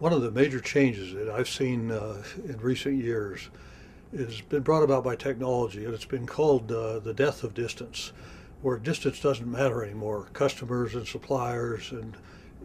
One of the major changes that I've seen uh, in recent years has been brought about by technology, and it's been called uh, the death of distance, where distance doesn't matter anymore. Customers and suppliers and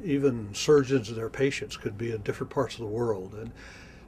even surgeons and their patients could be in different parts of the world. And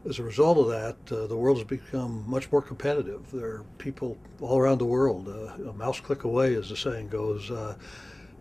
as a result of that, uh, the world has become much more competitive. There are people all around the world, uh, a mouse click away, as the saying goes, uh,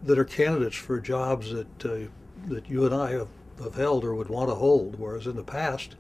that are candidates for jobs that uh, that you and I have have held or would want to hold. Whereas in the past,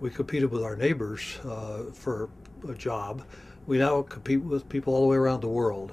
we competed with our neighbors uh, for a job. We now compete with people all the way around the world.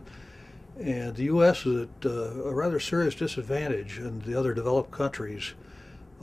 And the U.S. is at uh, a rather serious disadvantage in the other developed countries.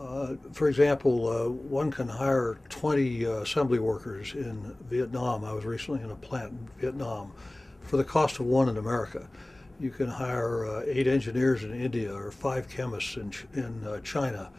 Uh, for example, uh, one can hire 20 uh, assembly workers in Vietnam. I was recently in a plant in Vietnam for the cost of one in America. You can hire uh, eight engineers in India or five chemists in, in China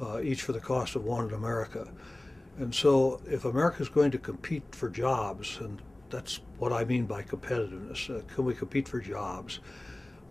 uh, each for the cost of one in America. And so, if America is going to compete for jobs, and that's what I mean by competitiveness, uh, can we compete for jobs?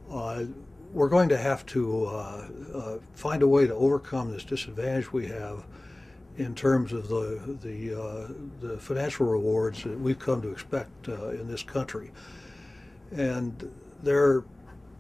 Uh, we're going to have to uh, uh, find a way to overcome this disadvantage we have in terms of the the, uh, the financial rewards that we've come to expect in this country. And there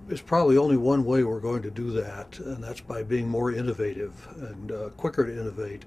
there's probably only one way we're going to do that, and that's by being more innovative and uh, quicker to innovate,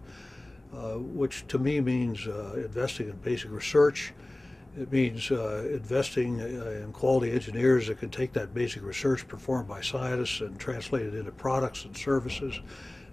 uh, which to me means uh, investing in basic research. It means uh, investing uh, in quality engineers that can take that basic research performed by scientists and translate it into products and services.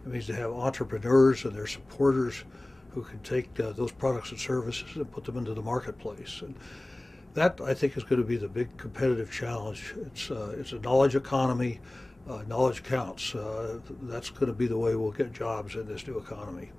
It means to have entrepreneurs and their supporters who can take uh, those products and services and put them into the marketplace. And, that I think is going to be the big competitive challenge. It's uh, it's a knowledge economy. Uh, knowledge counts. Uh, that's going to be the way we'll get jobs in this new economy.